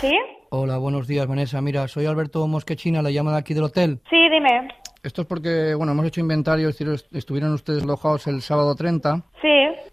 ¿Sí? Hola, buenos días, Vanessa. Mira, soy Alberto Mosquechina, la llamo de aquí del hotel. Sí, dime. Esto es porque, bueno, hemos hecho inventario, es decir, estuvieron ustedes alojados el sábado 30 Sí.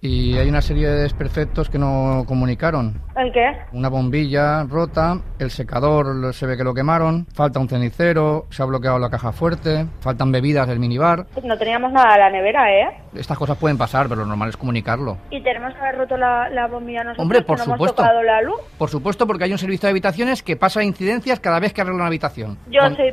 Y hay una serie de desperfectos que no comunicaron. ¿El qué? Una bombilla rota, el secador se ve que lo quemaron, falta un cenicero, se ha bloqueado la caja fuerte, faltan bebidas del minibar. No teníamos nada en la nevera, ¿eh? Estas cosas pueden pasar, pero lo normal es comunicarlo. Y tenemos que haber roto la, la bombilla nosotros, Hombre, por no supuesto. hemos tocado la luz. Por supuesto, porque hay un servicio de habitaciones que pasa incidencias cada vez que arregla una habitación. Yo Con- soy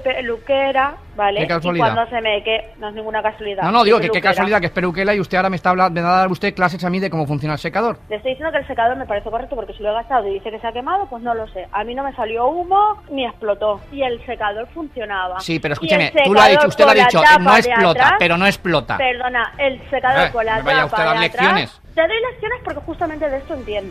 peluquera, ¿vale? Qué casualidad. Y cuando se me... que No es ninguna casualidad. No, no, digo que qué peluquera. casualidad que es peruquela y usted ahora me está hablando, me va a dar usted clases a mí de cómo funciona el secador. Le estoy diciendo que el secador me parece correcto porque si lo he gastado y dice que se ha quemado, pues no lo sé. A mí no me salió humo ni explotó. Y el secador funcionaba. Sí, pero escúcheme, tú lo has dicho, usted lo ha dicho, no explota, atrás- pero no explota. Perdona, el secador Eh, con la me vaya tapa usted a dar lecciones. atrás... Te doy lecciones porque justamente de esto entiendo.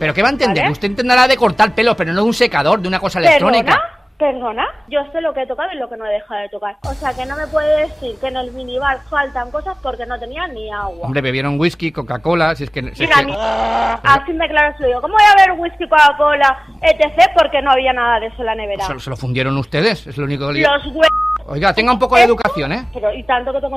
¿Pero qué va a entender? ¿vale? Usted entenderá de cortar pelos, pero no de un secador, de una cosa electrónica. ¿Perdona? ¿Perdona? Yo sé lo que he tocado y lo que no he dejado de tocar. O sea, que no me puede decir que en el minibar faltan cosas porque no tenía ni agua. Hombre, bebieron whisky, Coca-Cola, si es que... si es Mira, que- así me claro. ¿Cómo voy a ver whisky, Coca-Cola, etc? Porque no había nada de eso en la nevera. se, se lo fundieron ustedes, es lo único que le Los hue... Oiga, tenga un poco de educación, ¿eh? Pero, y tanto que tengo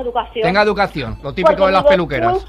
educación. Tenga educación, lo típico Porque de las peluqueras.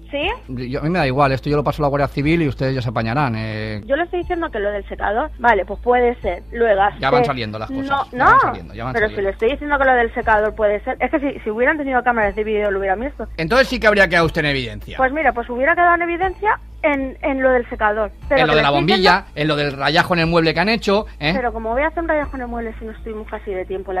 ¿Sí? Yo- a mí me da igual, esto yo lo paso a la Guardia Civil y ustedes ya se apañarán. eh. Yo le estoy diciendo que lo del secador, vale, pues puede ser. Luego Ya van saliendo las cosas, No, ya no. van saliendo, ya van pero saliendo. si le estoy diciendo que lo del secador puede ser. Es que si, si hubieran tenido cámaras de vídeo lo hubieran visto. Entonces sí que habría quedado usted en evidencia. Pues mira, pues hubiera quedado en evidencia en, en lo del secador. Pero en lo de le la estoy bombilla, en lo del rayajo en el mueble que han hecho, ¿eh? Pero como voy a hacer un rayajo en el mueble si no estuvimos casi de tiempo en la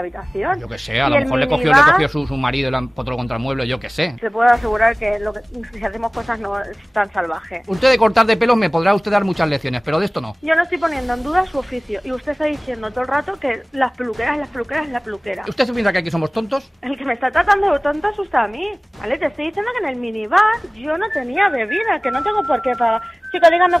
habitación. Yo que sé, a lo mejor le cogió, le cogió su, su marido y lo empotró contra el mueble, yo que sé. Te puedo asegurar que lo que, si hacemos cosas no es tan salvaje. Usted de cortar de pelos me podrá usted dar muchas lecciones, pero de esto no. Yo no estoy poniendo en duda su oficio y usted está diciendo todo el rato que las peluqueras, las peluqueras, la peluquera. ¿Usted se piensa que aquí somos tontos? El que me está tratando de tonto es usted a mí, ¿vale? Te estoy diciendo que en el minibar yo no tenía bebida, que no tengo por qué pagar. Chico, dígame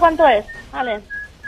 cuánto es, ¿vale?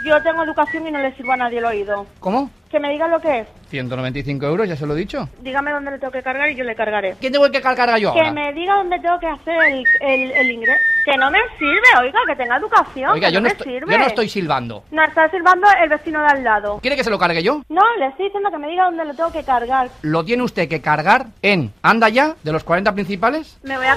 Yo tengo educación y no le sirvo a nadie el oído. ¿Cómo? Que me diga lo que es. 195 euros, ya se lo he dicho. Dígame dónde le tengo que cargar y yo le cargaré. ¿Quién tengo que cargar yo Que ahora? me diga dónde tengo que hacer el, el, el ingreso. Que no me sirve, oiga, que tenga educación. Oiga, que yo no, me estoy, sirve. yo no estoy silbando. No, está silbando el vecino de al lado. ¿Quiere que se lo cargue yo? No, le estoy diciendo que me diga dónde lo tengo que cargar. Lo tiene usted que cargar en Anda ya, de los 40 principales, Me voy a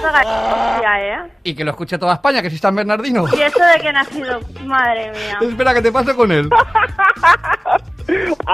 cagar. Hostia, ¿eh? y que lo escuche toda España, que si está en Bernardino. ¿Y eso de quién ha sido? Madre mía. Espera, que te pase con él.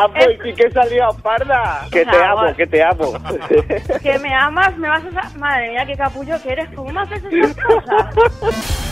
Ah, pues sí que salió parda. Que te amo, que te amo. Que me amas, me vas a... Madre mía, qué capullo que eres. ¿Cómo me haces esas cosas?